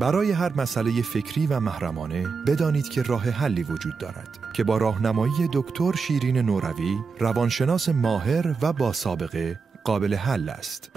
برای هر مسئله فکری و محرمانه بدانید که راه حلی وجود دارد که با راهنمایی دکتر شیرین نوروی روانشناس ماهر و با سابقه قابل حل است.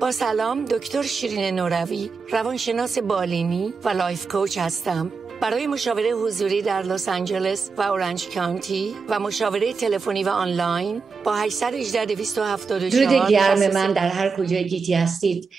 با سلام دکتر شیرین نوروی روانشناس بالینی و life coach هستم برای مشاوره حضوری در لس آنجلس و اورنج کانتی و مشاوره تلفنی و آنلاین با 818 274 درود گرم من در هر کجای گیتی هستید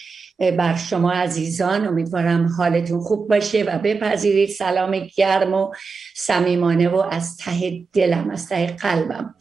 بر شما عزیزان امیدوارم حالتون خوب باشه و بپذیرید. سلام گرم و صمیمانه و از ته دلم از ته قلبم.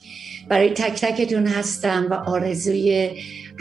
برای تک تکتون هستم و آرزوی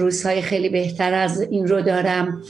روزهای خیلی بهتر از این رو دارم.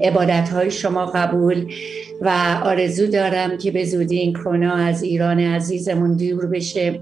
عبادت های شما قبول و آرزو دارم که به زودی این کرونا از ایران عزیزمون دور بشه.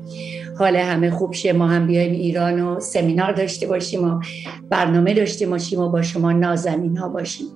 حال همه خوب شه. ما هم بیایم ایران و سمینار داشته باشیم و برنامه داشته باشیم و با شما نازنین ها باشیم.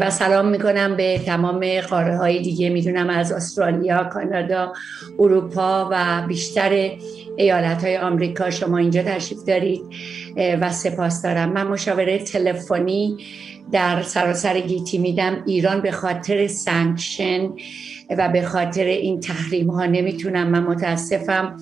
و سلام می‌کنم به تمام قاره های دیگه. می‌دونم از استرالیا، کانادا، اروپا و بیشتر ایالت های آمریکا شما اینجا تشریف دارید و سپاس دارم. من مشاوره تلفنی در سراسر گیتی میدم. ایران به خاطر sanction و به خاطر این تحریم ها نمی‌تونم من متاسفم.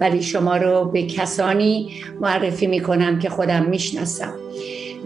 ولی شما رو به کسانی معرفی می‌کنم که خودم می‌شناسم.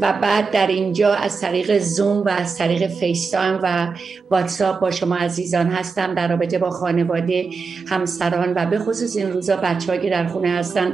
و بعد در اینجا از طریق زوم و از طریق فیس تایم و واتساپ با شما عزیزان هستم در رابطه با خانواده همسران و به خصوص این روزا بچه که در خونه هستن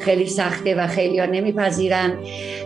خیلی سخته و خیلی ها نمیپذیرن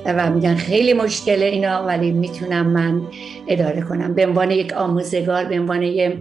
و میگن خیلی مشکله اینا ولی می‌تونم من اداره کنم. به عنوان یک آموزگار به عنوان یک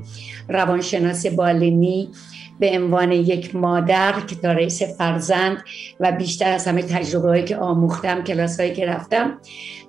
روانشناس بالینی به عنوان یک مادر که دارای فرزند و بیشتر از همه تجربه هایی که آموختم کلاس هایی که رفتم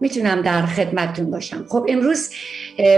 می‌تونم در خدمتتون باشم. خب امروز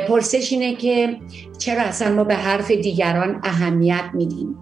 پرسش اینه که چرا اصلا ما به حرف دیگران اهمیت میدیم؟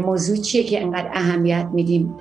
موضوع چیه که انقدر اهمیت میدیم؟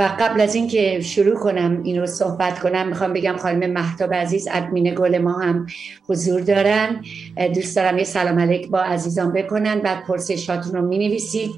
و قبل از اینکه شروع کنم این رو صحبت کنم می‌خوام بگم خانم محتاب عزیز ادمین گل ما هم حضور دارن. دوست دارم یه سلام علیک با عزیزان بکنن. بعد پرسشاتون رو می‌نویسید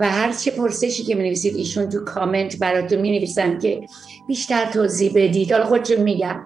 و هر چه پرسشی که می‌نویسید ایشون تو کامنت براتون می‌نویسن که بیشتر توضیح بدید. حالا خودتون میگم.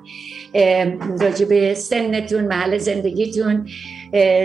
راجع به سنتون محل زندگیتون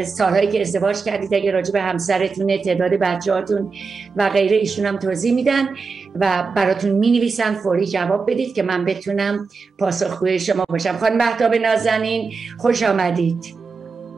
سالهایی که ازدواج کردید اگه راجع به همسرتون تعداد بچهاتون و غیره ایشون هم توضیح میدن و براتون می نویسن فوری جواب بدید که من بتونم پاسخگوی شما باشم. خانم محتاب نازنین خوش آمدید.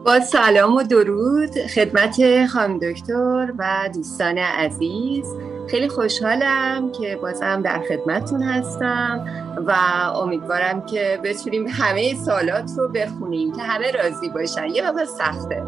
با سلام و درود خدمت خانم دکتر و دوستان عزیز. خیلی خوشحالم که بازم در خدمتتون هستم و امیدوارم که بتونیم همه سالات رو بخونیم که همه راضی باشن. یه مقدار سخته.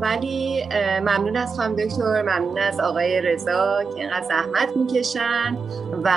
ولی ممنون از خانم دکتر ممنون از آقای رضا که اینقدر زحمت می‌کشن و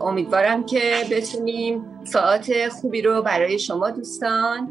امیدوارم که بتونیم ساعت خوبی رو برای شما دوستان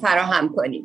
فراهم کنیم.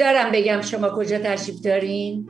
دارم بگم شما کجا تشریف دارین؟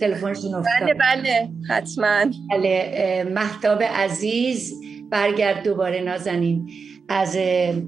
تلفنشون افتاد بله بله. حتما. بله محتاب عزیز برگرد دوباره نازنین. از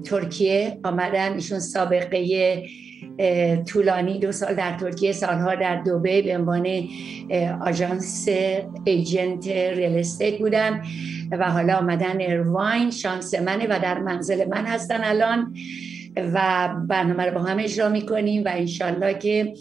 ترکیه آمدن. ایشون سابقه طولانی دو سال در ترکیه سالها در دوبه به عنوان آژانس ایجنت ریل استیت بودن و حالا آمدن ارواین شانس منه و در منزل من هستن الان و برنامه رو با هم اجرا می‌کنیم و انشالله که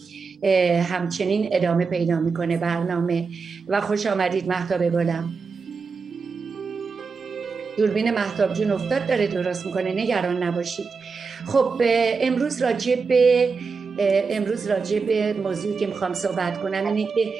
همچنین ادامه پیدا می‌کنه برنامه. و خوش آمدید محتاب گلم دوربین محتاب جون افتاد داره درست می‌کنه. نگران نباشید. خب امروز راجع به امروز راجع به موضوعی که می‌خوام صحبت کنم اینه که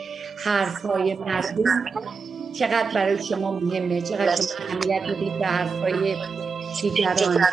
حرفهای مردم چقدر برای شما مهمه؟ چقدر شما اهمیت می‌دید به حرفهای دیگران؟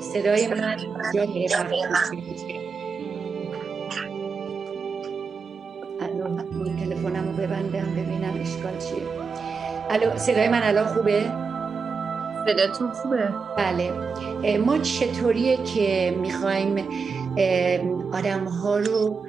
صدای من جا ببندم ببینم اشکال چیه. الو صدای من الان خوبه؟ صداتون خوبه؟ بله. ما چطوریه که می‌خوایم آدم ها رو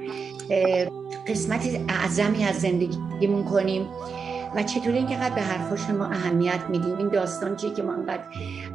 قسمت اعظمی از زندگیمون کنیم و چطوری اینکه قد به حرفاشون ما اهمیت میدیم؟ این داستان چیه که ما انقدر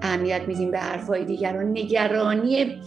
اهمیت میدیم به حرفای دیگران؟ نگرانی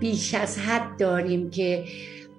بیش از حد داریم که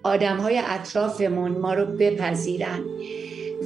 آدم های اطرافمون ما رو بپذیرن.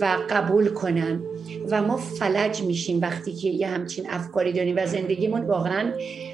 و قبول کنن. و ما فلج میشیم وقتی که یه همچین افکاری داریم و زندگیمون واقعا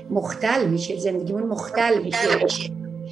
مختل میشه زندگیمون مختل میشه.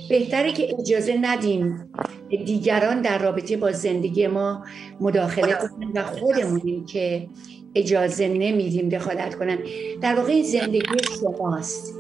بهتره که اجازه ندیم دیگران در رابطه با زندگی ما مداخله. کنن و خودمونیم که اجازه نمیدیم دخالت کنن. در واقع این زندگی شماست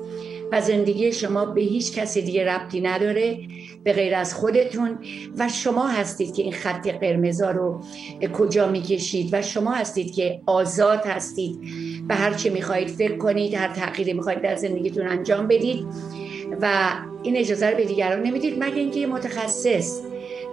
و زندگی شما به هیچ کسی دیگه ربطی نداره. به غیر از خودتون و شما هستید که این خط قرمزا رو کجا می‌کشید و شما هستید که آزاد هستید. به هر چی می‌خواهید فکر کنید هر تغییری می‌خواهید در زندگیتون انجام بدید و این اجازه رو به دیگران نمی‌دید مگه اینکه یه متخصص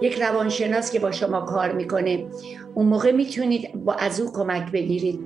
یک روانشناس که با شما کار می‌کنه اون موقع می‌تونید با از او کمک بگیرید.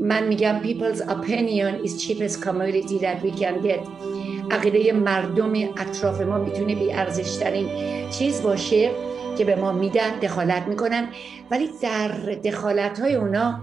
من میگم people's opinion is cheapest commodity that we can get. عقیده مردم اطراف ما می‌تونه بی ارزشترین چیز باشه که به ما میدن دخالت می‌کنن. ولی در دخالت های اونا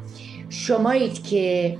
شمایید که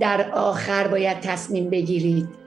در آخر باید تصمیم بگیرید.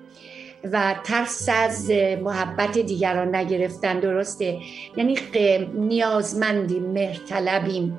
و ترس از محبت دیگران نگرفتن درسته؟ یعنی نیازمندیم مهرطلبیم.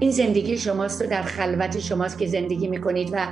این زندگی شماست و در خلوت شماست که زندگی می‌کنید و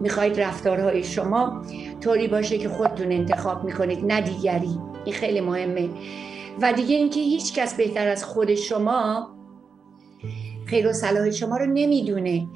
می‌خواید رفتارهای شما طوری باشه که خودتون انتخاب می‌کنید نه دیگری. این خیلی مهمه. و دیگه اینکه هیچ کس بهتر از خود شما خیر و صلاح شما رو نمی‌دونه.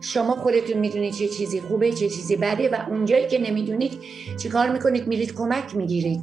شما خودتون می‌دونید چه چیزی خوبه چه چیزی بده و اونجایی که نمی‌دونید چیکار می‌کنید میرید کمک می‌گیرید.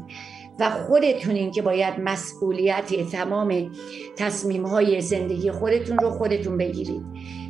و خودتونین که باید مسئولیت تمام تصمیم های زندگی خودتون رو خودتون بگیرید.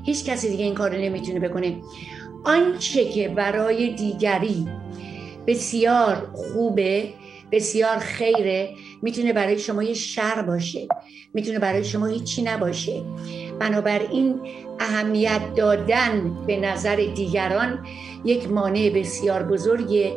هیچ کسی دیگه این کار رو نمی‌تونه بکنه. آنچه که برای دیگری بسیار خوبه بسیار خیره می‌تونه برای شما یه شر باشه. می‌تونه برای شما هیچی نباشه. بنابراین اهمیت دادن به نظر دیگران یک مانع بسیار بزرگی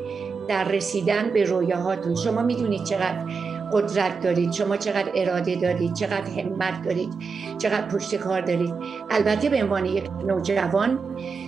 در رسیدن به رویاهاتون. شما می‌دونید چقدر قدرت دارید. شما چقدر اراده دارید چقدر همت دارید چقدر پشت کار دارید. البته به عنوان یک نوجوان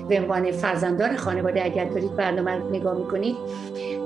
به عنوان فرزندان خانواده اگر دارید برنامه رو نگاه می‌کنید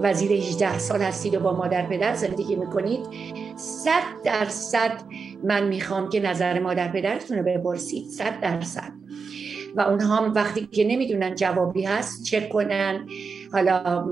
وزیر 18 سال هستید و با مادر پدر زندگی می‌کنید صد درصد من می‌خوام که نظر مادر پدرتون رو بپرسید. صد درصد. و اونها وقتی که نمی‌دونن جوابی هست چک کنن. حالا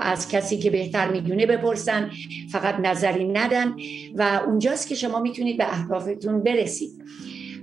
از کسی که بهتر می‌دونه بپرسن. فقط نظری ندن. و اونجاست که شما می‌تونید به اهدافتون برسید.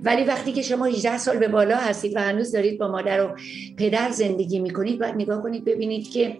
ولی وقتی که شما 18 سال به بالا هستید و هنوز دارید با مادر و پدر زندگی می‌کنید باید نگاه کنید ببینید که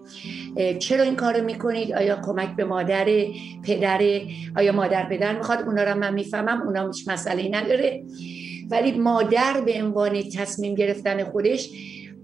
چرا این کارو می‌کنید؟ آیا کمک به مادر پدر آیا مادر پدر می‌خواد اونا رو من می‌فهمم؟ اونا مسئله نداره. ولی مادر به عنوان تصمیم گرفتن خودش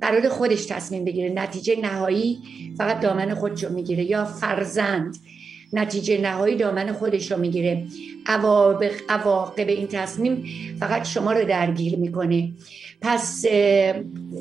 قرار خودش تصمیم بگیره. نتیجه نهایی فقط دامن خودش رو می‌گیره یا فرزند. نتیجه نهایی دامن خودش رو می‌گیره. عواقب این تصمیم فقط شما رو درگیر می‌کنه. پس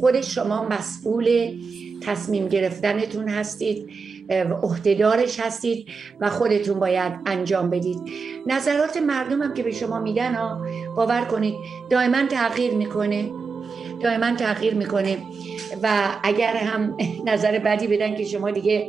خود شما مسئول تصمیم گرفتنتون هستید. عهدهدارش هستید و خودتون باید انجام بدید. نظرات مردم هم که به شما میدن ها باور کنید دائما تغییر می‌کنه. دائما تغییر می‌کنه. و اگر هم نظر بدی بدن که شما دیگه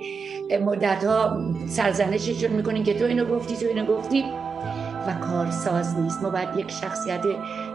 مدت ها سرزنششون می‌کنین که تو اینو گفتی تو اینو گفتی و کارساز نیست. ما باید یک شخصیت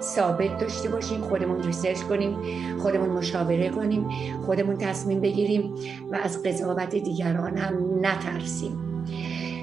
ثابت داشته باشیم خودمون ریسرچ کنیم خودمون مشاوره کنیم خودمون تصمیم بگیریم و از قضاوت دیگران هم نترسیم.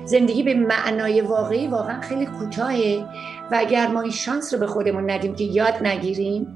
زندگی به معنای واقعی واقعا خیلی کوتاهه و اگر ما این شانس رو به خودمون ندیم که یاد نگیریم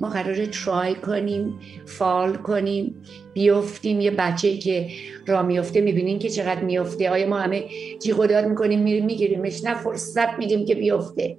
ما قراره ترای کنیم فال کنیم بیفتیم. یه بچه که را میفته می‌بینیم که چقدر میفته آیا ما همه جیغ داد می‌کنیم میریم میگیریمش؟ نه فرصت میدیم که بیفته.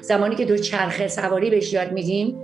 زمانی که دو چرخه سواری بهش یاد میدیم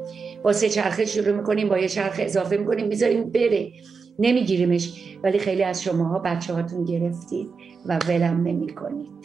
با سه چرخه شروع می‌کنیم با یه چرخه اضافه می‌کنیم می‌ذاریم بره. نمیگیریمش. ولی خیلی از شماها بچه هاتون گرفتید و ولم نمی‌کنید.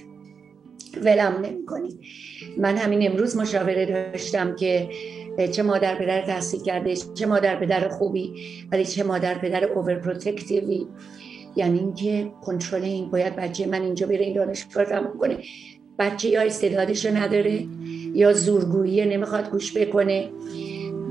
ولم نمی‌کنید من همین امروز مشاوره داشتم که چه مادر پدر تحصیل کرده چه مادر پدر خوبی ولی چه مادر پدر اوور یعنی اینکه کنترل این باید بچه من اینجا بره این دانشگاه تمام کنه. بچه یا استعدادش رو نداره یا زورگویی نمی‌خواد گوش بکنه.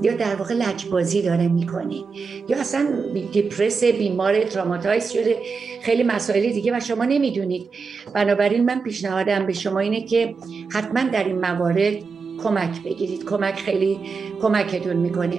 یا در واقع لجبازی داره می‌کنه. یا اصلا دیپرس بیمار تراماتایز شده. خیلی مسائل دیگه و شما نمی‌دونید. بنابراین من پیشنهادم به شما اینه که حتما در این موارد کمک بگیرید. کمک خیلی کمکتون می‌کنه.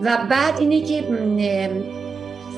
و بعد اینه که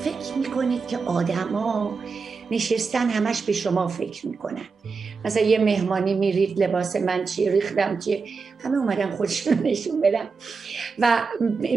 فکر می‌کنید که آدما نشستن همش به شما فکر می‌کنن. مثلا یه مهمانی میرید لباس من چی ریختم چی همه اومدن خودشون نشون بدم و,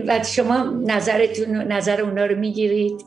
و شما نظرتون نظر اونا رو می‌گیرید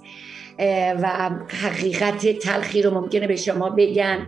و حقیقت تلخی رو ممکنه به شما بگن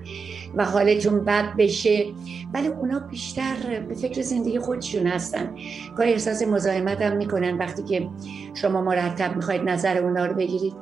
و حالتون بد بشه. ولی اونا بیشتر به فکر زندگی خودشون هستن. گاهی احساس مزاحمت هم می‌کنن وقتی که شما مرتب می‌خواید نظر اونا رو بگیرید.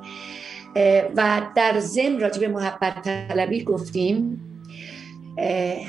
و در ضمن راجع به محبت طلبی گفتیم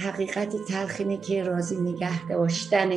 حقیقت تلخینه که راضی نگه داشتن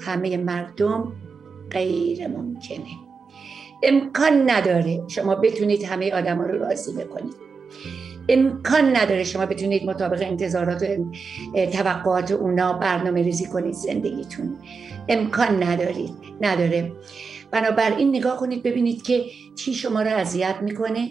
همه مردم غیر ممکنه. امکان نداره شما بتونید همه آدم ها رو راضی بکنید. امکان نداره شما بتونید مطابق انتظارات و توقعات اونا برنامه ریزی کنید زندگیتون. امکان ندارید نداره. بنابراین نگاه کنید ببینید که چی شما رو اذیت می‌کنه.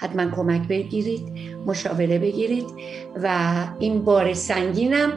حتما کمک بگیرید مشاوره بگیرید و این بار سنگینم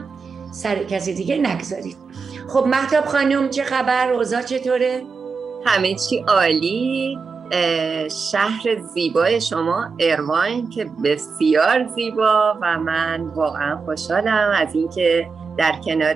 سر کسی دیگه نگذارید. خب محتاب خانم چه خبر؟ اوضاع چطوره؟ همه چی عالی. شهر زیبای شما ارواین که بسیار زیبا و من واقعا خوشحالم از اینکه در کنار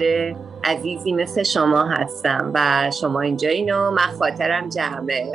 عزیزی مثل شما هستم و شما اینجا اینو من خاطرم جمعه.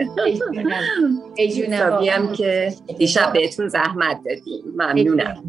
هم که دیشب بهتون زحمت دادیم. ممنونم.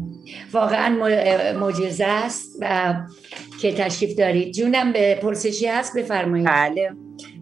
واقعا معجزه است و که تشریف دارید. جونم به پرسشی هست بفرمایید. بله.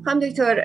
هم دکتر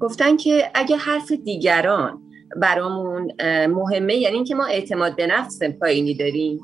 گفتن که اگه حرف دیگران برامون مهمه یعنی اینکه ما اعتماد به نفس پایینی داریم.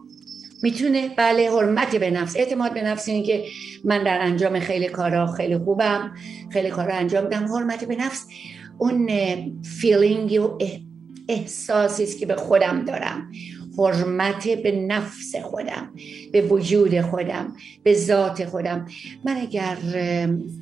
می‌تونه بله حرمت به نفس اعتماد به نفس اینه که من در انجام خیلی کارا خیلی خوبم خیلی کارا انجام دم حرمت به نفس اون فیلینگ و احساسی است که به خودم دارم. حرمت به نفس خودم به وجود خودم به ذات خودم. من اگر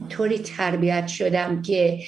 طوری تربیت شدم که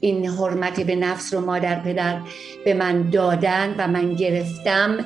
این حرمت به نفس رو مادر پدر به من دادن و من گرفتم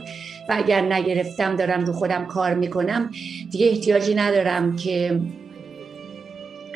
و اگر نگرفتم دارم رو خودم کار می‌کنم دیگه احتیاجی ندارم که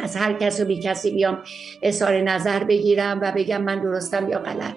از هر کس و بی کسی بیام اظهار نظر بگیرم و بگم من درستم یا غلط.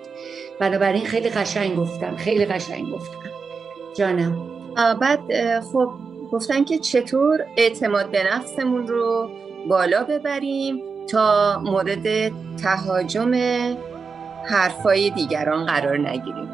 بنابراین خیلی قشنگ گفتم خیلی قشنگ گفتم. جانم. بعد خب گفتن که چطور اعتماد به نفسمون رو بالا ببریم تا مورد تهاجم حرفای دیگران قرار نگیریم.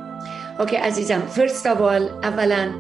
اوکی عزیزم فرست آوال اولا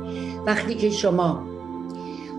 وقتی که شما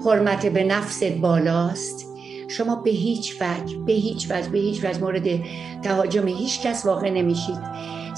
حرمت به نفست بالاست شما به هیچ وجه به هیچ وجه به هیچ وجه مورد تهاجم هیچ کس واقع نمیشید.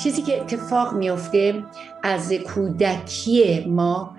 چیزی که اتفاق میفته از کودکی ما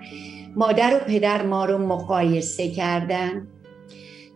مادر و پدر ما رو مقایسه کردن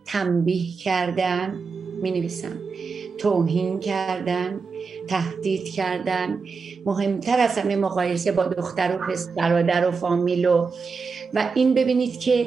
تنبیه کردن می نویسم توهین کردن تهدید کردن. مهمتر از همه مقایسه با دختر و پسر برادر و فامیل و و این ببینید که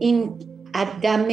این عدم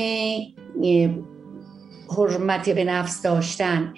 حرمت به نفس داشتن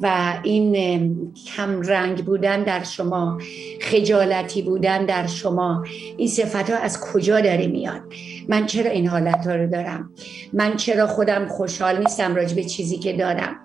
و این کم رنگ بودن در شما خجالتی بودن در شما این صفت ها از کجا داره میاد؟ من چرا این حالت ها رو دارم؟ من چرا خودم خوشحال نیستم راجع چیزی که دارم؟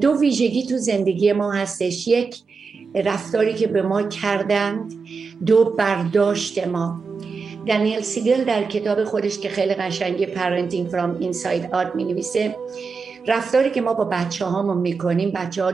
دو ویژگی تو زندگی ما هستش. یک رفتاری که به ما کردند. دو برداشت ما. دانیل سیگل در کتاب خودش که خیلی قشنگی Parenting from Inside Out می نویسه رفتاری که ما با بچه هامون می‌کنیم بچه ها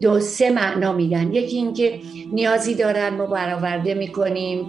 دو سه معنا میدن. یکی اینکه نیازی دارن ما برآورده می‌کنیم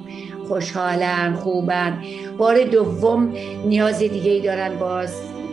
خوشحالن خوبن. بار دوم نیاز دیگه ای دارن باز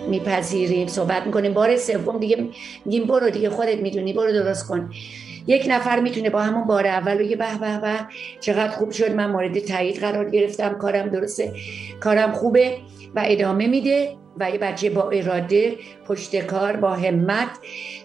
میپذیریم صحبت می‌کنیم. بار سوم دیگه میگیم برو دیگه خودت می‌دونی. برو درست کن. یک نفر می‌تونه با همون بار اول بگه به به به چقدر خوب شد. من مورد تایید قرار گرفتم. کارم درسته. کارم خوبه و ادامه میده و یه بچه با اراده پشت کار با همت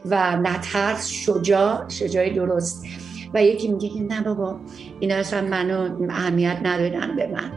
و نترس شجاع شجاع درست. و یکی میگه که نه بابا اینا اصلا منو اهمیت ندادن به من.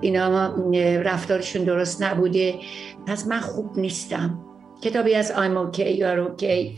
اینا رفتارشون درست نبوده. پس من خوب نیستم. کتابی از I'm okay you're okay.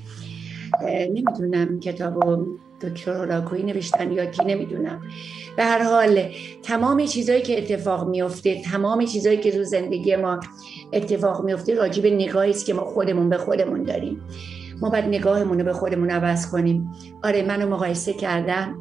نمی‌دونم کتابو دکتر هولاکویی نوشتن یا کی نمی‌دونم. به هر حال تمام چیزهایی که اتفاق میفته تمام چیزهایی که رو زندگی ما اتفاق میفته راجع نگاهی است که ما خودمون به خودمون داریم. ما باید نگاهمون رو به خودمون عوض کنیم. آره منو مقایسه کردن.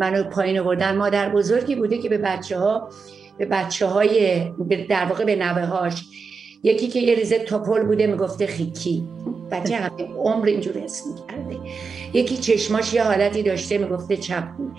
منو پایین آوردن. مادر بزرگی بوده که به بچه ها به بچه های در واقع به نوه هاش یکی که یه ریزه توپل بوده می‌گفته خیکی. بچه همه عمر اینجور اسم کرده یکی چشماش یه حالتی داشته می‌گفته چپول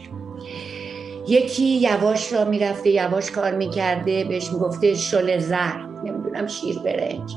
یکی یواش را می‌رفته یواش کار می‌کرده بهش می‌گفته شل زهر. نمی‌دونم شیر برنج.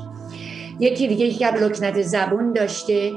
یکی دیگه یکی که لکنت زبون داشته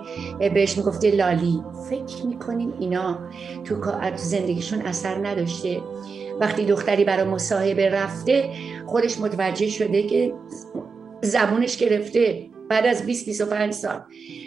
بهش می‌گفته لالی. فکر می‌کنیم اینا تو زندگیشون اثر نداشته. وقتی دختری برای مصاحبه رفته خودش متوجه شده که زبونش گرفته. بعد از 20 25 سال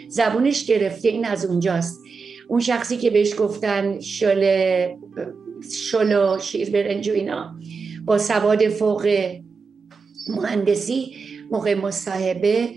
زبونش گرفته. این از اونجاست. اون شخصی که بهش گفتن شل شل و شیر برنج و اینا با سواد فوق مهندسی موقع مصاحبه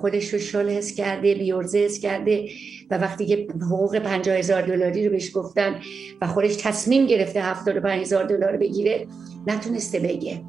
خودش رو شل حس کرده بیورزه حس کرده و وقتی که حقوق 50 هزار دلاری رو بهش گفتن و خودش تصمیم گرفته 75 هزار دلار بگیره نتونسته بگه.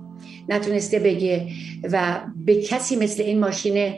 نتونسته بگه و به کسی مثل این ماشین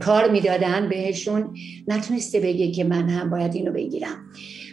کار می‌دادن بهشون نتونسته بگه که من هم باید اینو بگیرم.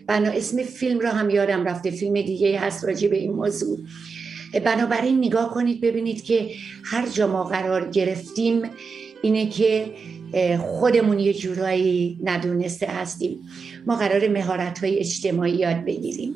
بنا اسم فیلم را هم یادم رفته فیلم دیگه هست راجع به این موضوع. بنابراین نگاه کنید ببینید که هر جا ما قرار گرفتیم اینه که خودمون یه جورایی ندونسته هستیم. ما قرار مهارت های اجتماعی یاد بگیریم.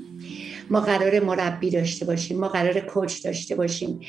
ما قرار مربی داشته باشیم. ما قرار کوچ داشته باشیم.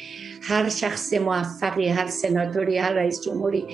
هر شخص موفقی هر سناتوری هر رئیس جمهوری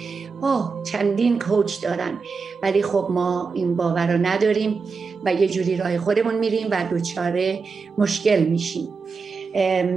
آه چندین کوچ دارن. ولی خب ما این باور رو نداریم و یه جوری راه خودمون میریم و دوچاره مشکل میشیم.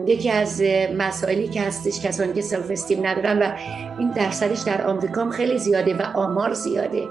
یکی از مسائلی که هستش کسانی که سلف استیم ندارن و این درصدش در آمریکا خیلی زیاده و آمار زیاده.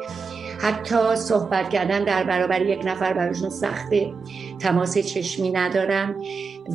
حتی صحبت کردن در برابر یک نفر براشون سخته تماس چشمی ندارن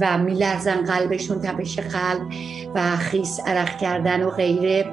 و میلرزن قلبشون تپش قلب و خیس عرق کردن و غیره.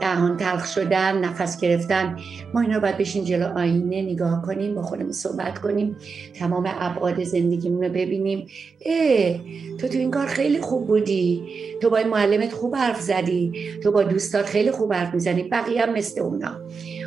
دهان تلخ شدن نفس گرفتن ما اینا باید بشین جلو آینه نگاه کنیم با خودمون صحبت کنیم تمام ابعاد زندگیمون رو ببینیم. اه تو تو این کار خیلی خوب بودی. تو با این معلمت خوب حرف زدی. تو با دوستات خیلی خوب حرف می‌زنی بقیه هم مثل اونا.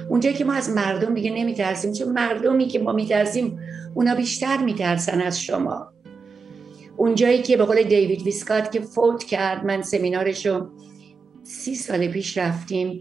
اونجایی که ما از مردم دیگه نمیترسیم چون مردمی که ما میترسیم اونا بیشتر میترسن از شما. اونجایی که به قول دیوید ویسکات که فوت کرد من سمینارشو سی سال پیش رفتیم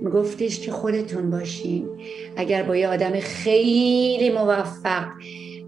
میگفتش که خودتون باشین. اگر با یه آدم خیلی موفق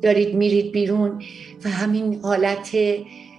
دارید میرید بیرون و همین حالت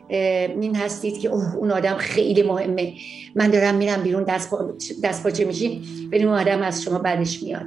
این هستید که اوه اون آدم خیلی مهمه. من دارم میرم بیرون دست, پا... دست پاچه میشین ولی اون آدم از شما بعدش میاد.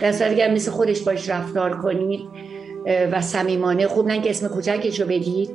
در اگر مثل خودش باش رفتار کنید و صمیمانه خوب نه که اسم کوچکش رو بگید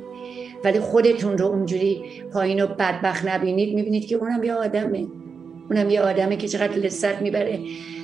ولی خودتون رو اونجوری پایین و بدبخت نبینید می‌بینید که اونم یه آدمه. اونم یه آدمه که چقدر لذت می‌بره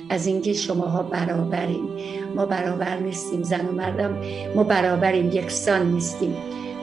از اینکه شماها برابرین. ما برابر نیستیم زن و مردم ما برابریم یکسان نیستیم.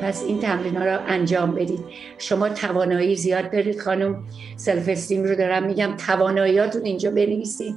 پس این تمرین ها رو انجام بدید. شما توانایی زیاد دارید خانم. self-esteem رو دارم میگم. تواناییاتون اینجا بنویسید.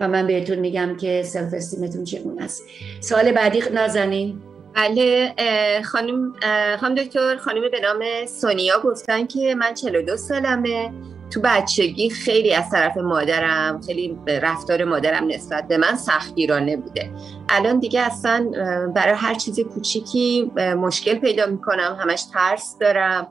و من بهتون میگم که self-esteem تون چگونه است. سوال بعدی نازنین. بله خانم خانم دکتر خانم به نام سونیا گفتن که من 42 سالمه. تو بچگی خیلی از طرف مادرم خیلی رفتار مادرم نسبت به من سختگیرانه بوده. الان دیگه اصلا برای هر چیز کوچیکی مشکل پیدا می‌کنم همش ترس دارم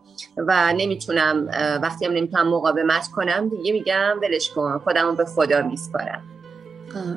و نمی‌تونم وقتی هم نمی‌تونم مقاومت کنم دیگه میگم ولش کن خودمو به خدا میسپارم.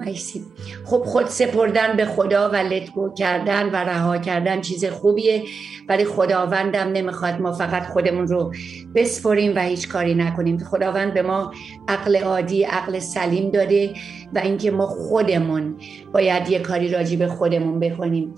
ایسی خب خود سپردن به خدا و لتگو کردن و رها کردن چیز خوبیه ولی خداوندم نمی‌خواد ما فقط خودمون رو بسپریم و هیچ کاری نکنیم. خداوند به ما عقل عادی عقل سلیم داده و اینکه ما خودمون باید یه کاری راجی به خودمون بکنیم.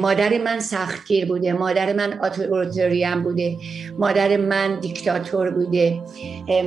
مادر من سختگیر بوده مادر من آتوریتوریم بوده مادر من دیکتاتور بوده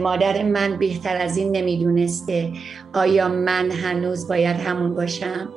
مادر من بهتر از این نمی‌دونسته. آیا من هنوز باید همون باشم؟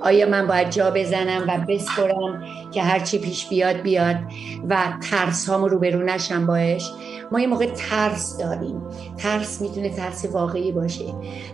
آیا من باید جا بزنم و بسپرم که هرچی پیش بیاد بیاد و ترس هامو روبرو نشم باش؟ ما یه موقع ترس داریم. ترس می‌تونه ترس واقعی باشه.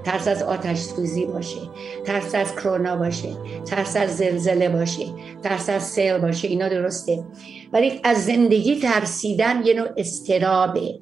ترس از آتش سوزی باشه. ترس از کرونا باشه. ترس از زلزله باشه. ترس از سیل باشه. اینا درسته. ولی از زندگی ترسیدن یه نوع استرابه.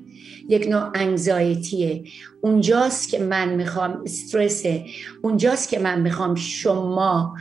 یک نوع انگزایتیه اونجاست که من می‌خوام استرسه اونجاست که من می‌خوام شما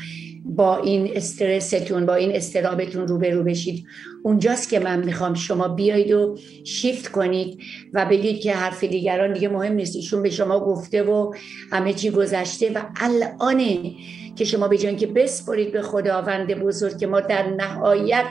با این استرستون با این استرابتون روبرو بشید. اونجاست که من می‌خوام شما بیایید و شیفت کنید و بگید که حرف دیگران دیگه مهم نیست. ایشون به شما گفته و همه چی گذشته و الانه که شما به که بسپرید به خداوند بزرگ که ما در نهایت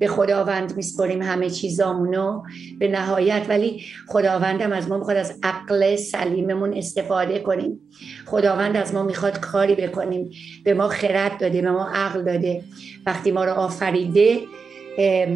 به خداوند میسپریم همه چیزامونو به نهایت. ولی خداوندم از ما می‌خواد از عقل سلیممون استفاده کنیم. خداوند از ما می‌خواد کاری بکنیم. به ما خرد داده به ما عقل داده. وقتی ما رو آفریده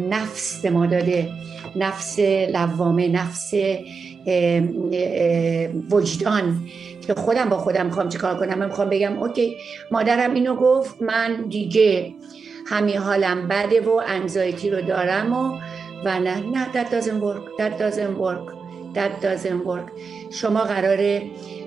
نفس به ما داده. نفس لوامه نفس وجدان. که خودم با خودم می‌خوام چیکار کنم؟ من می‌خوام بگم اوکی مادرم اینو گفت من دیگه همین حالم بده و انزایتی رو دارم و و نه نه that doesn't work that doesn't work that doesn't work. شما قراره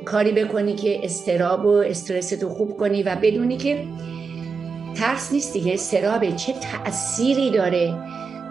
کاری بکنی که استراب و استرس تو خوب کنی و بدونی که ترس نیست دیگه استرابه. چه تأثیری داره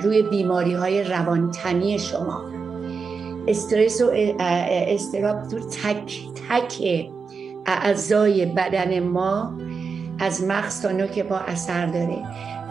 روی بیماری های روانتنی شما؟ استرس و استراب تو تک تک اعضای بدن ما از مغز تا نوک پا اثر داره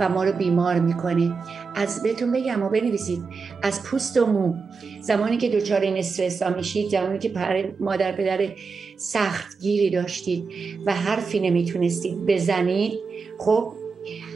و ما رو بیمار می‌کنه. از بهتون بگم و بنویسید. از پوست و مو. زمانی که دچار این استرس ها میشید زمانی که پر مادر پدر سخت گیری داشتید و حرفی نمی‌تونستید بزنید خب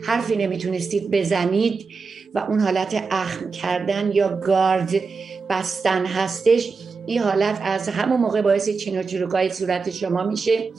حرفی نمی‌تونستید بزنید و اون حالت اخم کردن یا گارد بستن هستش این حالت از همون موقع باعث چین و صورت شما میشه.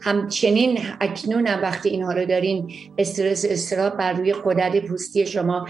همچنین اکنون هم وقتی اینها رو دارین استرس استراب بر روی قدرت پوستی شما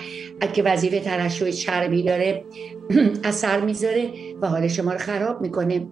که وظیفه ترشح چربی داره اثر می‌ذاره و حال شما رو خراب می‌کنه.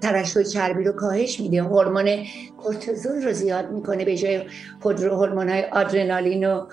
ترشح چربی رو کاهش میده. هورمون کورتیزول رو زیاد می‌کنه به جای هورمون های آدرنالین و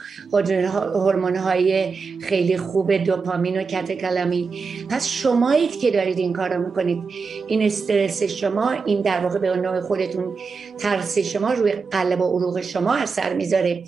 هورمون های خیلی خوب دوپامین و کتکلامین پس شمایید که دارید این کار رو می‌کنید. این استرس شما این در واقع به نوع خودتون ترس شما روی قلب و عروق شما اثر می‌ذاره.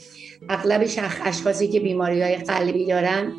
اغلب اشخاصی که بیماری های قلبی دارن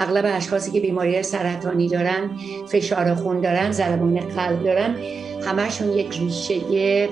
اغلب اشخاصی که بیماری سرطانی دارن فشار خون دارن ضربان قلب دارن همشون یک ریشه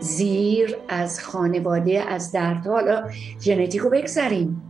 زیر از خانواده از درد. حالا ژنتیک رو بگذاریم.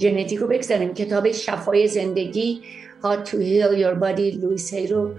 ژنتیک رو بگذاریم. کتاب شفای زندگی How to Heal Your Body لویس هی رو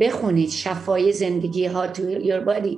بخونید. شفای زندگی to Heal Your Body.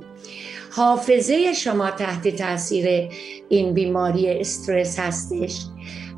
حافظه شما تحت تاثیر این بیماری استرس هستش.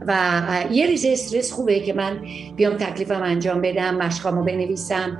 و یه ریزه استرس خوبه که من بیام تکلیفم انجام بدم مشقامو بنویسم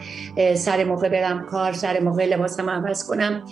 سر موقع برم کار سر موقع لباسم عوض کنم.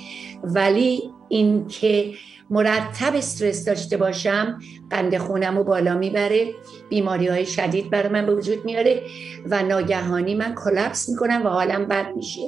ولی این که مرتب استرس داشته باشم قند خونم رو بالا می‌بره بیماری های شدید برای من به وجود میاره و ناگهانی من collapse می‌کنم و حالم بد میشه.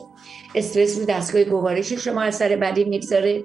استرس رو دستگاه گوارش شما اثر بدی می‌گذاره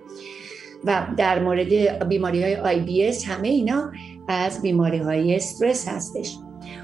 و در مورد بیماری های IBS همه اینا از بیماری های استرس هستش.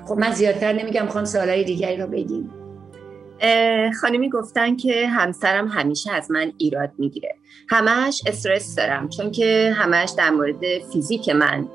خب من زیادتر نمیگم خواهم سوالای دیگری رو بگیم. خانمی گفتن که همسرم همیشه از من ایراد می‌گیره. همش استرس دارم چون که همش در مورد فیزیک من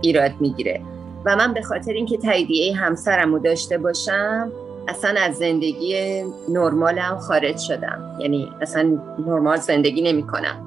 ایراد می‌گیره. و من به خاطر اینکه تاییدیه همسرم رو داشته باشم اصلا از زندگی نرمالم خارج شدم. یعنی اصلا نرمال زندگی نمی کنم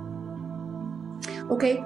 اوکی.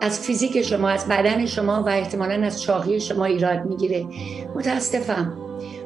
از فیزیک شما از بدن شما و احتمالا از چاقی شما ایراد می‌گیره. متاسفم.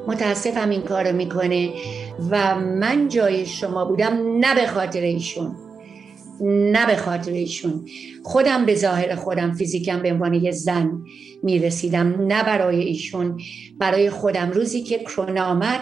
متاسفم این کارو می‌کنه و من جای شما بودم نه به خاطر ایشون. نه به خاطر ایشون. خودم به ظاهر خودم فیزیکم به عنوان یه زن می‌رسیدم نه برای ایشون. برای خودم. روزی که کرونا آمد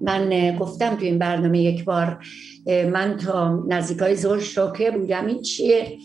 من گفتم تو این برنامه یک بار من تا نزدیکای زور شوکه بودم. این چیه؟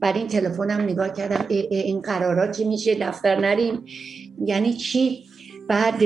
بعد این تلفنم نگاه کردم این قرارات چی میشه دفتر نریم؟ یعنی چی؟ بعد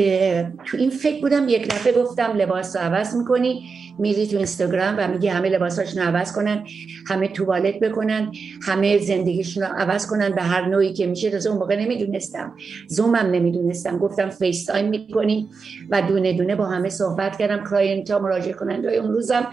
تو این فکر بودم یک دفعه گفتم لباس رو عوض می‌کنی. میری تو اینستاگرام و میگی همه لباساشون رو عوض کنن همه توالت بکنن همه زندگیشون رو عوض کنن به هر نوعی که میشه. تازه اون موقع نمی‌دونستم. زومم نمی‌دونستم. گفتم فیس تایم می‌کنی و دونه دونه با همه صحبت کردم. client ها مراجعه کننده اون روزم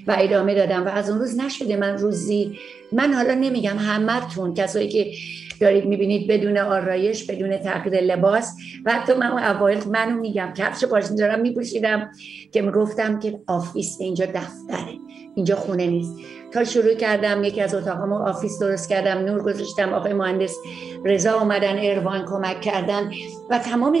و ادامه دادم. و از اون روز نشده. من روزی من حالا نمیگم همتون کسایی که دارید می‌بینید بدون آرایش بدون تغییر لباس. و حتی من اوایل منو میگم کفش پاشنه دارم میپوشیدم که می‌گفتم که office اینجا دفتره اینجا خونه نیست. تا شروع کردم یکی از اتاقامو office درست کردم نور گذاشتم آقای مهندس رضا آمدن ارواین کمک کردن. و تمام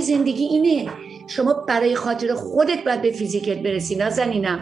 زندگی اینه. شما برای خاطر خودت باید به فیزیکت برسی نازنینم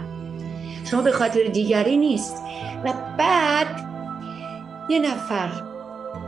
شما به خاطر دیگری نیست. و بعد یه نفر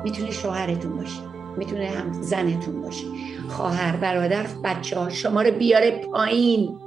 می‌تونه شوهرتون باشه می‌تونه هم زنتون باشه. خواهر برادر بچه ها شما رو بیاره پایین.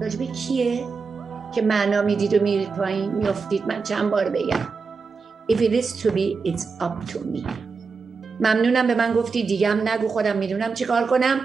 راجبه کیه که معنا می‌دید و میرید پایین؟ میافتید من چند بار بگم. If it is to be, it's up to me. ممنونم به من گفتی دیگم نگو خودم می‌دونم چی کار کنم.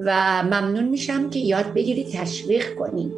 و ممنون میشم که یاد بگیری تشویق کنی.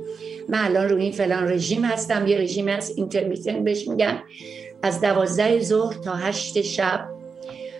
من الان روی این فلان رژیم هستم یه رژیم هست اینترمیتن بهش میگن از دوازده ظهر تا هشت شب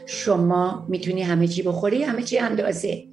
شما می‌تونی همه چی بخوری همه چی اندازه.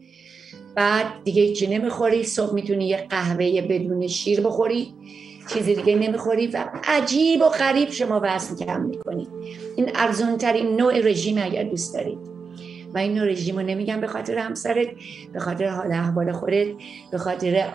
بعد دیگه چی نمی‌خوری صبح می‌تونی یه قهوه بدون شیر بخوری چیزی دیگه نمی‌خوری و عجیب و غریب شما وزن کم می‌کنی. این ارزون ترین نوع رژیم اگر دوست دارید و این نوع رژیم رو نمیگم به خاطر همسرت به خاطر حال احوال خودت به خاطر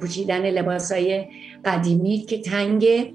پوشیدن لباس های قدیمی که تنگه.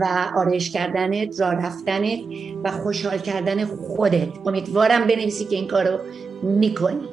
و آرایش کردنت را رفتنت و خوشحال کردن خودت. امیدوارم بنویسی که این کارو می‌کنی.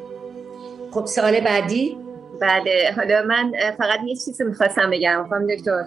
خب سال بعدی؟ بله. حالا من فقط یه چیزی می‌خواستم بگم خانم دکتر.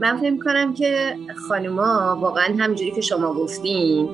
من فکر کنم که خانوما واقعا همجوری که شما گفتین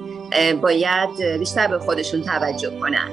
باید بیشتر به خودشون توجه کنن.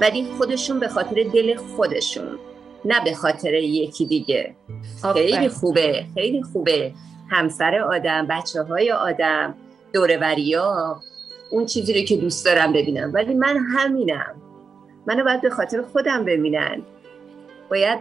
ولی خودشون به خاطر دل خودشون نه به خاطر یکی دیگه. خیلی خوبه. خیلی خوبه. همسر آدم بچه های آدم دوروری ها اون چیزی رو که دوست دارم ببینم. ولی من همینم. منو باید به خاطر خودم ببینن. باید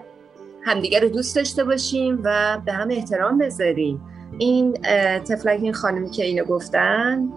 همدیگه رو دوست داشته باشیم و به هم احترام بذاریم. این تفلک این خانمی که اینو گفتن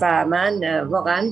و من واقعا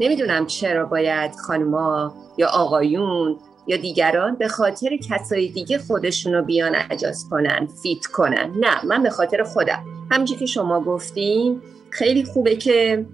نمی‌دونم چرا باید خانوما یا آقایون یا دیگران به خاطر کسای دیگه خودشون رو بیان اجاز کنن فیت کنن. نه من به خاطر خودم. همچی که شما گفتیم خیلی خوبه که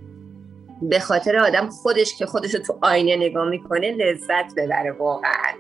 به خاطر آدم خودش که خودش رو تو آینه نگاه می‌کنه لذت ببره واقعا.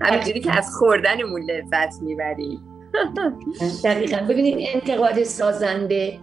همینجوری که از خوردنمون لذت می‌بریم دقیقا. ببینید انتقاد سازنده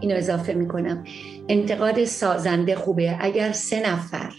اینو اضافه می‌کنم. انتقاد سازنده خوبه. اگر سه نفر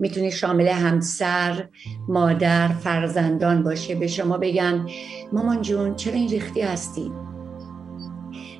می‌تونه شامل همسر مادر فرزندان باشه. به شما بگن مامان جون چرا این ریختی هستی؟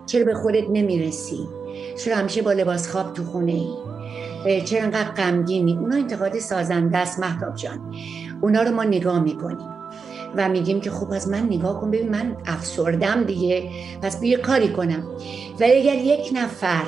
چرا به خودت نمی‌رسی؟ چرا همیشه با لباس خواب تو خونه ای؟ چرا انقدر غمگینی؟ اونا انتقاد سازنده است محتاب جان. اونا رو ما نگاه می‌کنیم و میگیم که خوب از من نگاه کن ببین من افسردم دیگه. پس بیا کاری کنم. ولی اگر یک نفر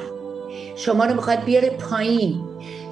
شما رو می‌خواد بیاره پایین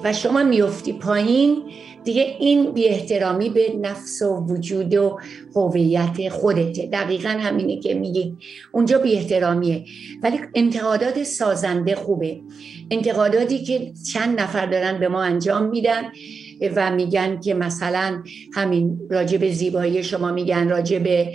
و شما میفتی پایین دیگه این بی احترامی به نفس و وجود و هویت خودته. دقیقا همینه که میگی. اونجا بی احترامیه ولی انتقادات سازنده خوبه. انتقاداتی که چند نفر دارن به ما انجام میدن. و میگن که مثلا همین راجع به زیبایی شما میگن راجع به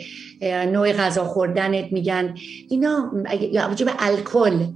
نوع غذا خوردنت میگن. اینا یا راجع به الکل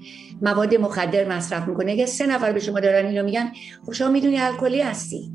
مواد مخدر مصرف می‌کنه. اگه سه نفر به شما دارن اینو میگن خب شما می‌دونی الکلی هستی.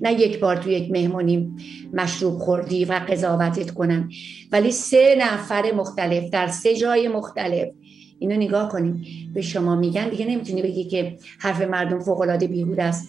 نه یک بار تو یک مهمونی مشروب خوردی و قضاوتت کنن. ولی سه نفر مختلف در سه جای مختلف. اینو نگاه کنیم. به شما میگن دیگه نمی‌تونی بگی که حرف مردم فوق العاده بیهوده است.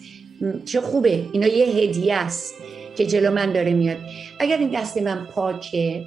چه خوبه. اینا یه هدیه است که جلو من داره میاد. اگر این دست من پاکه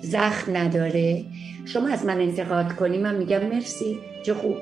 زخم نداره شما از من انتقاد کنی من میگم مرسی چه خوب.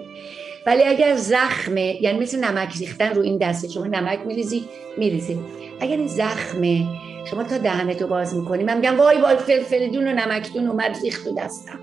ولی اگر زخمه یعنی مثل نمک ریختن رو این دسته شما نمک میریزی میریزی. اگر این زخمه شما تا دهنتو باز می‌کنی من میگم وای وای فلفلدون و نمکدون اومد ریخت تو دستم.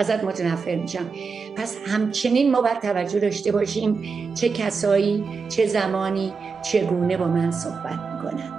ازت متنفر میشم. پس همچنین ما باید توجه داشته باشیم چه کسایی چه زمانی چگونه با من صحبت می‌کنن.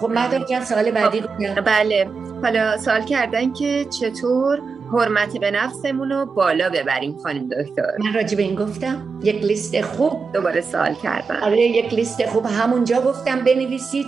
خب مهداد جان سوال بعدی خب، بله. حالا سوال کردن که چطور حرمت به نفسمون رو بالا ببریم خانم دکتر. من راجع به این گفتم. یک لیست خوب. دوباره سوال کردن آره یک لیست خوب. همونجا گفتم بنویسید.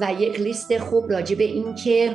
و یک لیست خوب راجع به این که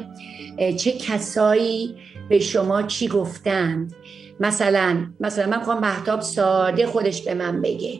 چه کسایی به شما چی گفتند مثلا مثلا من خواهم محتاب ساده خودش به من بگه.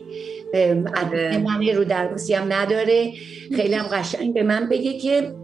من رو دربوسی هم نداره. خیلی هم قشنگ به من بگه که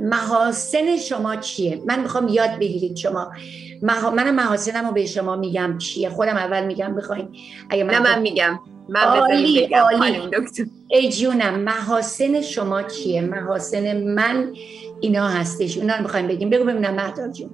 محاسن شما چیه؟ من می‌خوام یاد بگیرید شما. مح... من محاسنم رو به شما میگم چیه. خودم اول میگم بخواین. اگه من, نه من میگم. من عالی عالی. ای جونم محاسن شما چیه؟ محاسن من اینا هستش. اونا رو می‌خوایم بگیم بگو ببینم مهداد جون.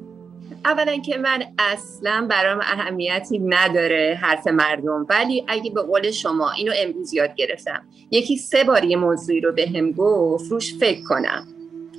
اولا که من اصلا برام اهمیتی نداره حرف مردم ولی اگه به قول شما اینو امروز یاد گرفتم. یکی سه بار یه موضوعی رو به هم گفت روش فکر کنم.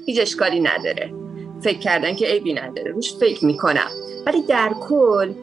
هیچ اشکالی نداره. فکر کردن که عیبی نداره. روش فکر می‌کنم. ولی در کل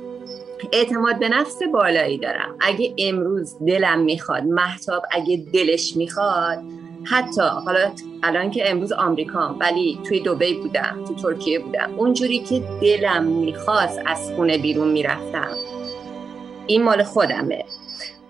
اعتماد به نفس بالایی دارم. اگه امروز دلم می‌خواد محتاب اگه دلش می‌خواد حتی حالا الان که امروز آمریکا ولی توی دوبی بودم تو ترکیه بودم. اونجوری که دلم می‌خواست از خونه بیرون می‌رفتم. این مال خودمه.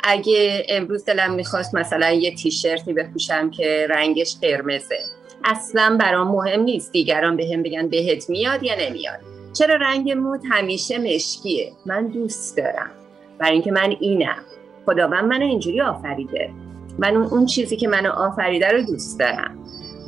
اگه امروز دلم می‌خواست مثلا یه تیشرتی بپوشم که رنگش قرمزه. اصلا برام مهم نیست. دیگران به هم بگن بهت میاد یا نمیاد. چرا رنگ موت همیشه مشکیه؟ من دوست دارم. برای اینکه من اینم. خداوند منو اینجوری آفریده. من اون, چیزی که منو آفریده رو دوست دارم.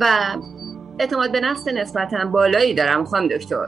و اعتماد به نفس نسبتا بالایی دارم خواهم دکتر.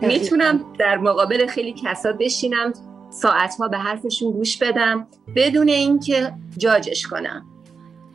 می‌تونم در مقابل خیلی کسا بشینم ساعتها به حرفشون گوش بدم بدون اینکه جاجش کنم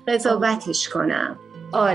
قضاوتش کنم.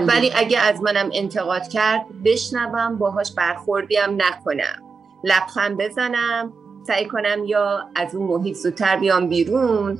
ولی اگه از منم انتقاد کرد بشنوم باهاش برخوردیم نکنم. لبخند بزنم سعی کنم یا از اون محیط زودتر بیام بیرون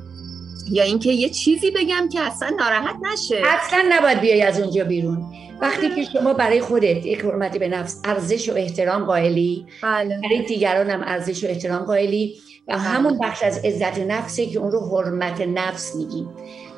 یا اینکه یه چیزی بگم که اصلا ناراحت نشه. اصلا نباید بیای از اونجا بیرون. وقتی که شما برای خودت یک حرمت به نفس ارزش و احترام قائلی بله. برای دیگران هم ارزش و احترام قائلی و بله. همون بخش از عزت نفسه که اون رو حرمت نفس میگیم.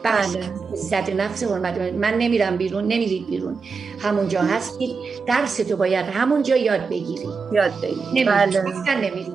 بله. عزت نفس حرمت من نمیرم بیرون نمیرید بیرون. همونجا هستید درس تو باید همونجا یاد بگیری. یاد بگیری. بله. نمیری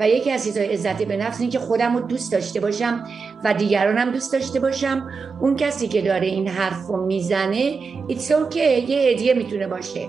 و یکی از چیزهای عزت به نفس این که خودم رو دوست داشته باشم و دیگرانم دوست داشته باشم. اون کسی که داره این حرف رو می‌زنه it's okay یه هدیه می‌تونه باشه.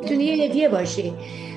می‌تونه یه هدیه باشه.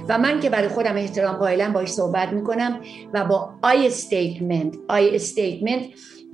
و من که برای خودم احترام قائلم باش صحبت می‌کنم و با I statement I statement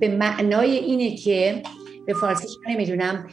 به معنای اینه که به فارسیش نمی‌دونم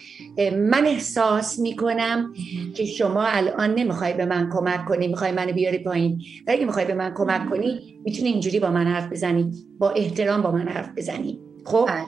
من احساس می‌کنم که شما الان نمی‌خوای به من کمک کنی می‌خوای منو بیاری پایین. و اگه می‌خوای به من کمک کنی می‌تونی اینجوری با من حرف بزنی با احترام با من حرف بزنی. خب؟ بله.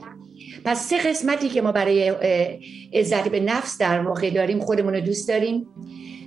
پس سه قسمتی که ما برای عزت به نفس در واقع داریم خودمون رو دوست داریم.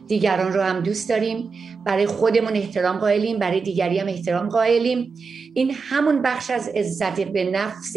دیگران رو هم دوست داریم. برای خودمون احترام قائلیم برای دیگری هم احترام قائلیم. این همون بخش از عزت به نفس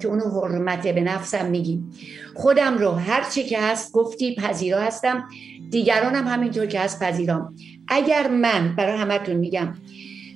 که اونو حرمت به نفسم میگیم. خودم رو هر چی که هست گفتی پذیرا هستم. دیگران هم همینطور که هست پذیرام. اگر من برای همتون میگم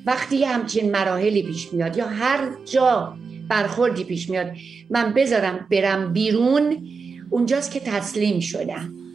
وقتی همچین مراحلی پیش میاد یا هر جا برخوردی پیش میاد من بذارم برم بیرون اونجاست که تسلیم شدم.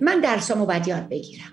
من درسامو باید یاد بگیرم.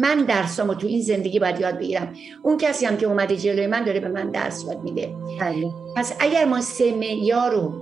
من درسامو تو این زندگی باید یاد بگیرم. اون کسی هم که اومده جلوی من داره به من درس یاد میده. بله. پس اگر ما سه معیار رو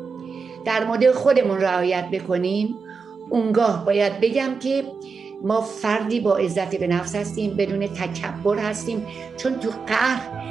در مورد خودمون رعایت بکنیم اونگاه باید بگم که ما فردی با عزت به نفس هستیم بدون تکبر هستیم. چون تو قهر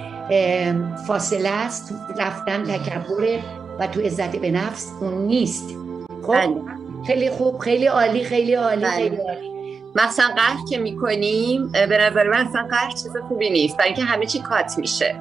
فاصله است. تو رفتن تکبره و تو عزت به نفس اون نیست. خب؟ بله. خیلی خوب خیلی عالی خیلی عالی بله. خیلی عالی. مثلا قهر که می‌کنیم به نظر من اصلا قهر چیز خوبی نیست. برای اینکه همه چی کات میشه.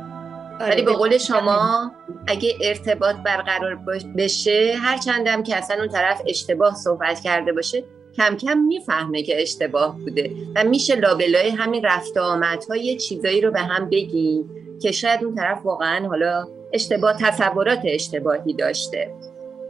آره، ولی به قول شما اگه ارتباط برقرار بشه هر چندم که اصلا اون طرف اشتباه صحبت کرده باشه کم کم می‌فهمه که اشتباه بوده. و میشه لابلای همین رفت آمدها یه چیزایی رو به هم بگیم که شاید اون طرف واقعا حالا اشتباه تصورات اشتباهی داشته.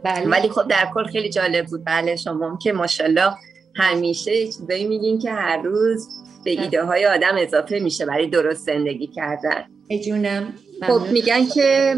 بله. ولی خب در کل خیلی جالب بود. بله شما که ماشاءالله همیشه چیزایی میگین که هر روز به ایده های آدم اضافه میشه برای درست زندگی کردن. جونم خب میگن که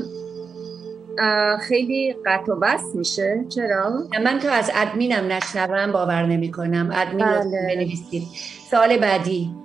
خیلی قطع و بس میشه. چرا؟ من تو از ادمینم نشنوم باور نمی کنم ادمین بله. بنویسید. سال بعدی.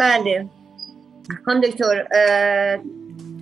بله. خانم دکتر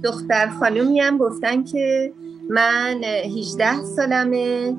دختر خانومی هم گفتن که من 18 سالمه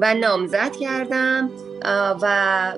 و نامزد کردم و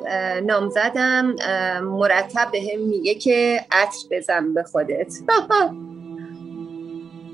نامزدم مرتب به هم میگه که عطر بزن به خودت.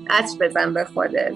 عطر بزن به خودت.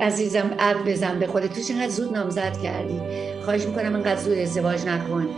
عزیزم عطر بزن به خودت. تو چقدر زود نامزد کردی. خواهش می‌کنم اینقدر زود ازدواج نکن.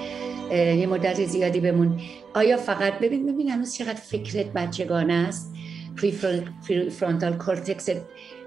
یه مدت زیادی بمون. آیا فقط ببین ببین هنوز چقدر فکرت بچگانه است؟ پری فرانتال کورتکس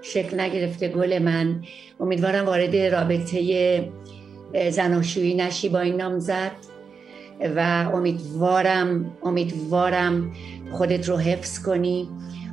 شکل نگرفته گل من. امیدوارم وارد رابطه زناشویی نشی با این نامزد. و امیدوارم امیدوارم خودت رو حفظ کنی.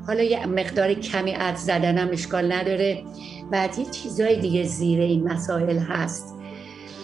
حالا یه مقدار کمی عد زدنم اشکال نداره. بعد یه چیزای دیگه زیر این مسائل هست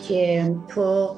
که تو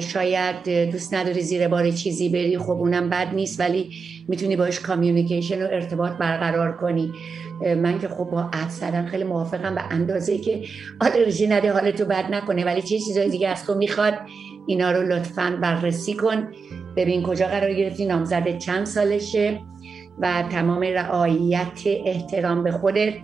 شاید دوست نداری زیر بار چیزی بری. خب اونم بد نیست ولی می‌تونی باش کامیونیکیشن و ارتباط برقرار کنی. من که خب با زدن خیلی موافقم به اندازه که آلرژی نده حالتو بد نکنه. ولی چه چیزای دیگه از تو می‌خواد اینا رو لطفا بررسی کن. ببین کجا قرار گرفتی نامزد چند سالشه و تمام رعایت احترام به خودت.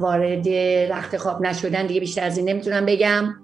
وارد رخت خواب نشدن دیگه بیشتر از این نمی‌تونم بگم.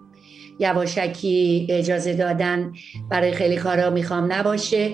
یواشکی اجازه دادن برای خیلی کارا می‌خوام نباشه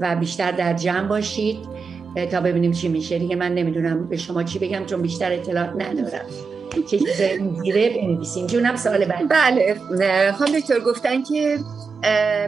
و بیشتر در جمع باشید. تا ببینیم چی میشه. دیگه من نمی‌دونم به شما چی بگم چون بیشتر اطلاعات ندارم. چه چیزایی می‌گیره بنویسیم جونم سوال بعد بله. خانم دکتر گفتن که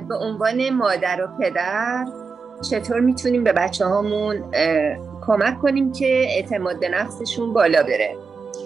به عنوان مادر و پدر چطور می‌تونیم به بچه هامون کمک کنیم که اعتماد به نفسشون بالا بره؟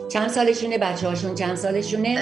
چند سالشونه بچه هاشون چند سالشونه؟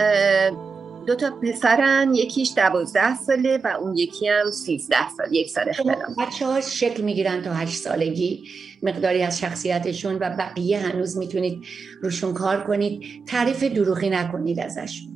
دو تا پسرن یکیش دوازده ساله و اون یکی هم سیزده سال یک سال اختلاف. بچه ها شکل می‌گیرن تا هشت سالگی مقداری از شخصیتشون و بقیه هنوز می‌تونید روشون کار کنید. تعریف دروغی نکنید ازشون.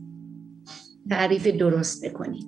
تعریف درست بکنید.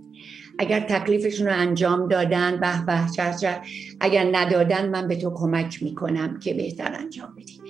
اگر تکلیفشون رو انجام دادن به به چه اگر ندادن من به تو کمک می‌کنم که بهتر انجام بدی.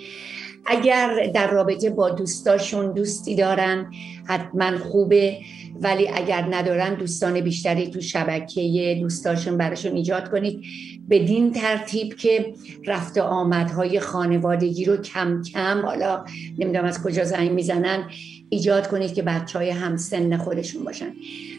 اگر در رابطه با دوستاشون دوستی دارن حتما خوبه. ولی اگر ندارن دوستان بیشتری تو شبکه دوستاشون براشون ایجاد کنید. بدین ترتیب که رفت آمدهای خانوادگی رو کم کم حالا نمی‌دونم از کجا زنگ می‌زنن ایجاد کنید که بچه های همسن خودشون باشن.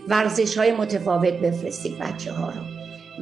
ورزش های متفاوت بفرستید بچه ها رو.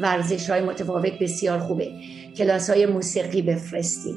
ورزش های متفاوت بسیار خوبه. کلاس های موسیقی بفرستید.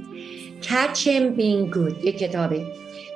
Being good. یه کتابه.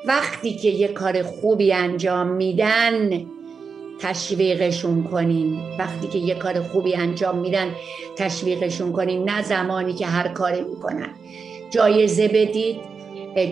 وقتی که یه کار خوبی انجام میدن تشویقشون کنین. وقتی که یه کار خوبی انجام میدن تشویقشون کنین. نه زمانی که هر کاری می‌کنن. جایزه بدید.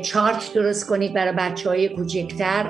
چارت درست کنید برای بچه های کوچکتر.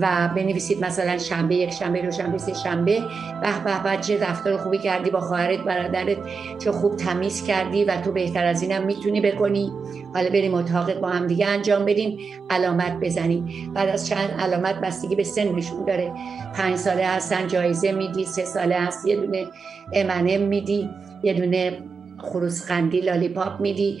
و بنویسید مثلا شنبه یک شنبه دو شنبه سه شنبه. به به بچه رفتار خوبی کردی با خواهرت برادرت چه خوب تمیز کردی و تو بهتر از اینم می‌تونی بکنی. حالا بریم اتاقت با هم دیگه انجام بدیم. علامت بزنیم. بعد از چند علامت بستگی به سنشون داره. پنج ساله هستن جایزه میدی سه ساله هست یه دونه امنم میدی یه دونه خروس قندی لالیپاپ میدی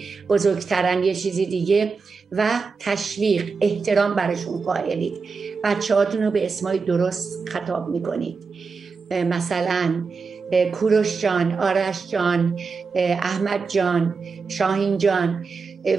بزرگترن یه چیزی دیگه و تشویق احترام برشون قائلید بچه رو به اسمای درست خطاب می‌کنید. مثلا کوروش جان، آرش جان، احمد جان، شاهین جان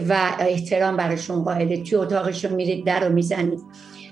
و احترام برشون قائله توی اتاقشون میرید در رو می‌زنید.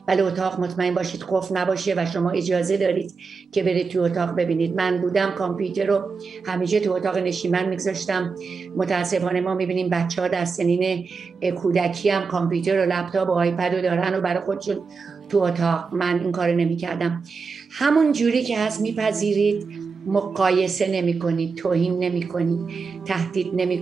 ولی اتاق مطمئن باشید قفل نباشه و شما اجازه دارید که برید تو اتاق ببینید. من بودم کامپیوتر رو همیشه تو اتاق نشیمن میگذاشتم. متاسفانه ما می‌بینیم بچه ها در سنین کودکی هم کامپیوتر و لپتاپ و آیپد رو دارن و برای خودشون تو اتاق. من این کار نمی کردم همون جوری که هست میپذیرید مقایسه نمی کنید توهین نمی کنید تهدید نمی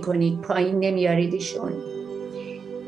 کنید پایین نمیاریدشون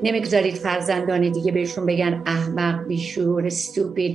نمی‌گذارید فرزندان دیگه بهشون بگن احمق بیشور stupid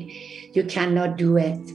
you cannot do it.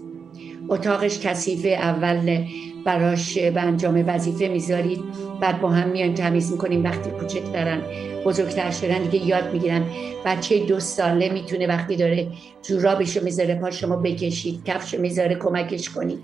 اتاقش کثیفه اول براش به انجام وظیفه می‌ذارید بعد با هم میایم تمیز می‌کنیم وقتی کوچکترن بزرگتر شدن دیگه یاد می‌گیرن. بچه دو ساله می‌تونه وقتی داره جورابشو می‌ذاره پا شما بکشید کفشو می‌ذاره کمکش کنید.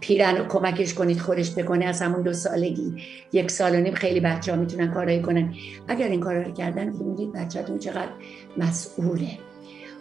پیرن رو کمکش کنید خودش بکنه از همون دو سالگی. یک سال و نیم خیلی بچه ها می‌تونن کارایی کنن. اگر این کارا رو کردن می‌دید بچهتون چقدر مسئوله.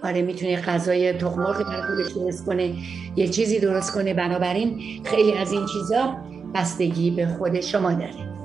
آره می‌تونه غذای تخم مرغ خودش درست کنه یه چیزی درست کنه. بنابراین خیلی از این چیزا بستگی به خود شما داره.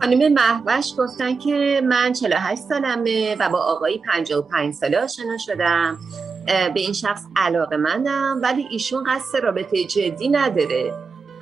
خانم محوش گفتن که من 48 سالمه و با آقایی 55 ساله آشنا شدم. به این شخص علاقه مندم ولی ایشون قصد رابطه جدی نداره.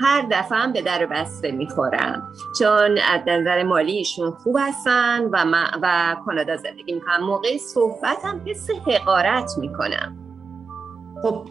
هر دفعه هم به در بسته می‌خورم. چون از نظر مالی ایشون خوب هستن و, و کانادا زندگی می‌کنم موقع صحبت هم حس حقارت می‌کنم. خب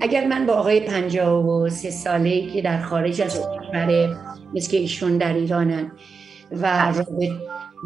اگر من با آقای 53 ساله که در خارج از کشور مثل که ایشون در ایرانن و رابطه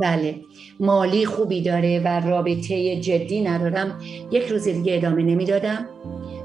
بله. مالی خوبی داره و رابطه جدی ندارم. یک روز دیگه ادامه نمی‌دادم.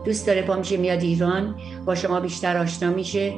دوست داره پا میشه میاد ایران. با شما بیشتر آشنا میشه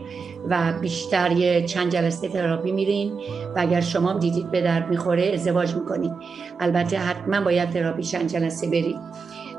و بیشتر یه چند جلسه تراپی میرین و اگر شما دیدید به درد می‌خوره ازدواج می‌کنید. البته حتما باید تراپی چند جلسه برید.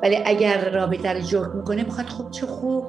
ولی اگر رابطه رو جرک می‌کنه می‌خواد خب چه خوب.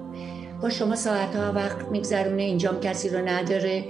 با شما ساعت ها وقت میگذرونه اینجام کسی رو نداره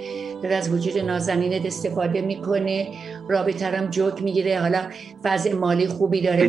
داره از وجود نازنینت استفاده می‌کنه رابطه هم جوک می‌گیره حالا وضع مالی خوبی داره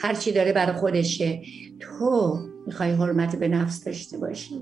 هر چی داره برای خودشه. تو می‌خوای حرمت به نفس داشته باشی.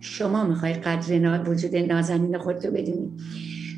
شما می‌خوای قدر وجود نازنین خودتو بدونی.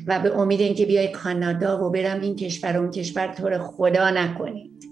و به امید اینکه بیای کانادا و برم این کشور و اون کشور تو خدا نکنید.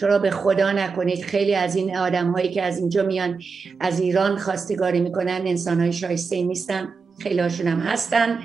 تو را به خدا نکنید. خیلی از این آدم هایی که از اینجا میان از ایران خواستگاری می‌کنن. انسان های شایسته نیستن. خیلی هاشون هم هستن.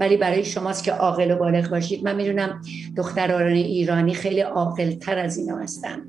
ولی برای شماست که عاقل و بالغ باشید. من می‌دونم دختران ایرانی خیلی عاقل تر از اینا هستن.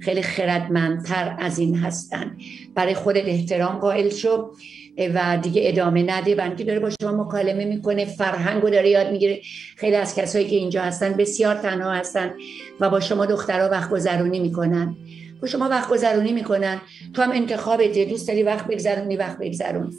خیلی خردمندتر از این هستن. برای خودت احترام قائل شو. و دیگه ادامه نده. و که داره با شما مکالمه می‌کنه. فرهنگ رو داره یاد می‌گیره. خیلی از کسایی که اینجا هستن بسیار تنها هستن و با شما دخترها وقت گذرونی می‌کنن. با شما وقت گذرونی می‌کنن. تو هم انتخابته. دوست داری وقت بگذرونی وقت بگذرون.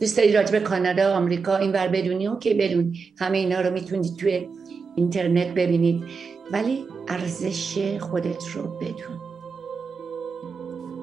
دوست داری راجب کانادا آمریکا این ور بدونی؟ اوکی بدون. همه اینا رو می‌تونید توی اینترنت ببینید. ولی ارزش خودت رو بدون.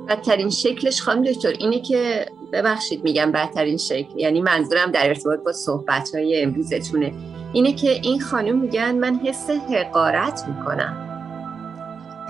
بدترین شکلش خانم دکتر اینه که ببخشید میگم بدترین شکل یعنی منظورم در ارتباط با صحبت های امروزتونه. اینه که این خانم میگن من حس حقارت می‌کنم.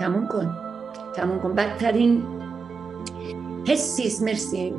تموم کن. تموم کن. بدترین حسیست مرسی.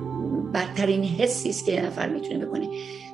بدترین حسیست که نفر می‌تونه بکنه.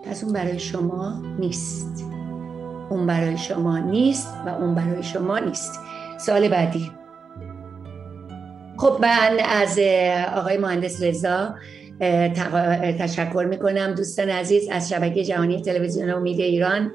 پس اون برای شما نیست. اون برای شما نیست و اون برای شما نیست. سال بعدی. خب من از آقای مهندس رضا تشکر می‌کنم دوستان عزیز از شبکه جهانی تلویزیون امید ایران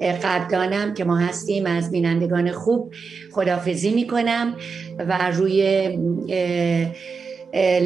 قدردانم که ما هستیم از بینندگان خوب خدافزی می‌کنم و روی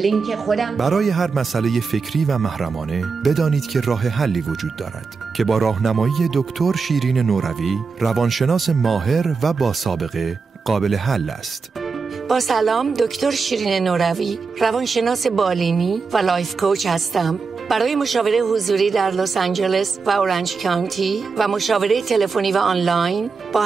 لینک خودم برای هر مسئله فکری و محرمانه بدانید که راه حلی وجود دارد که با راهنمایی دکتر شیرین نوروی روانشناس ماهر و با سابقه قابل حل است. با سلام دکتر شیرین نوروی روانشناس بالینی و life coach هستم. برای مشاوره حضوری در لس آنجلس و اورنج کانتی و مشاوره تلفنی و آنلاین با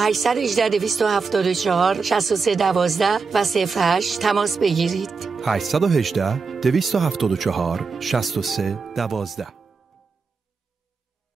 818 274 6312 و 08 تماس بگیرید. 818 274 63 12